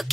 How's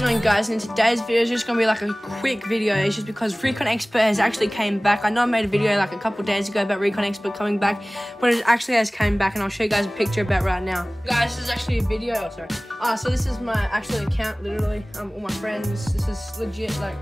it going guys? And today's video is just gonna be like a quick video. It's just because Recon Expert has actually came back. I know I made a video like a couple days ago about Recon Expert coming back, but it actually has came back and I'll show you guys a picture about right now. Guys, this is actually a video, oh sorry. Uh, so this is my actual account, literally. Um, all my friends. This is legit like,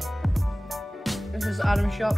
this is item shop.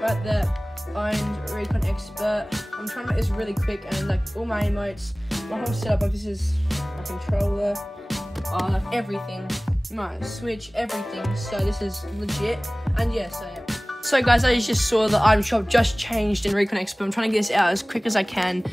Right there, owned Recon Expert. I'm trying to make this really quick and like all my emotes, my whole setup, like this is my controller, uh, like everything. My Switch, everything. So this is legit. And yeah, so yeah. So guys, I just saw the item shop just changed in Recon Expert. I'm trying to get this out as quick as I can.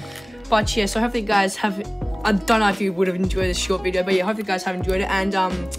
But yeah, so hopefully you guys have I don't know if you would have enjoyed this short video, but yeah, hopefully you guys have enjoyed it. And um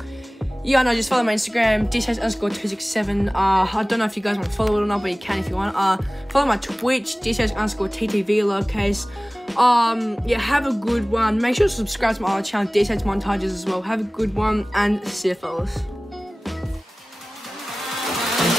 yeah, no, just follow my Instagram, dch underscore 267. Uh, I don't know if you guys want to follow it or not, but you can if you want. Uh, follow my Twitch, dch underscore TTV lowercase. Um, yeah, have a good one. Make sure to subscribe to my other channel, DCH montages as well. Have a good one, and see you fellas.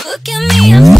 Look at me.